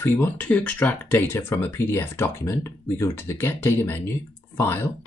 If we want to extract data from a PDF document, we go to the Get Data menu, File,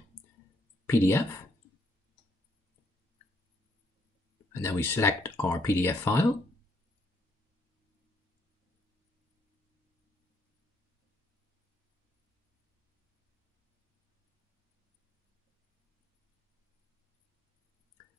PDF, and then we select our PDF file.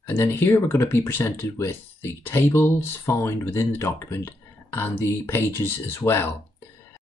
And then here we're going to be presented with the tables found within the document and the pages as well.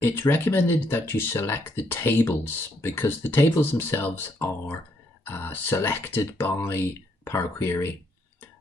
It's recommended that you select the tables because the tables themselves are uh, selected by Power Query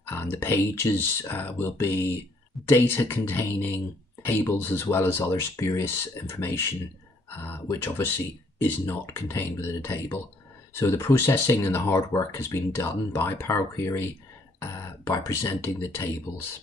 and the pages uh, will be data containing tables as well as other spurious information uh, which obviously is not contained within a table. So the processing and the hard work has been done by Power Query uh, by presenting the tables.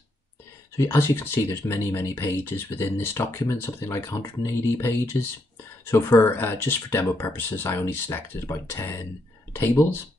So as you can see, there's many, many pages within this document, something like 180 pages. So for uh, just for demo purposes, I only selected about 10 tables.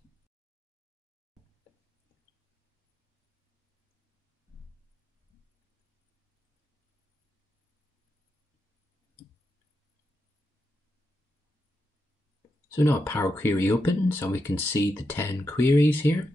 So now Power Query opens and we can see the 10 queries here.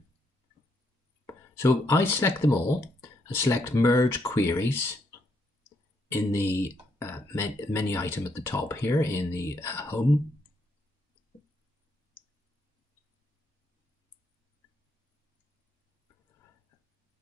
So I select them all select merge queries in the uh, menu item at the top here in the uh, home.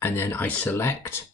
And then I select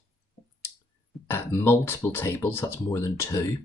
uh, multiple tables, that's more than two,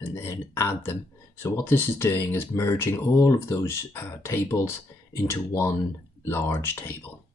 and then add them. So what this is doing is merging all of those uh, tables into one large table.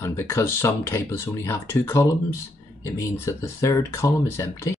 And because some tables only have two columns, it means that the third column is empty.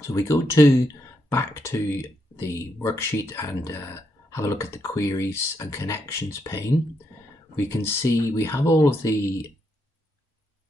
So we go to back to the worksheet and uh, have a look at the queries and connections pane. We can see we have all of the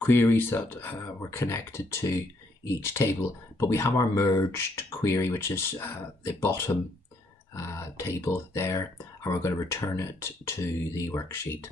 queries that uh, were connected to each table, but we have our merged query, which is uh, the bottom uh, table there, and we're going to return it to the worksheet.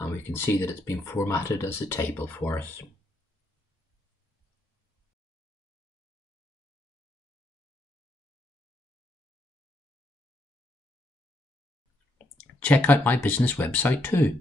and we can see that it's been formatted as a table for us. Check out my business website too.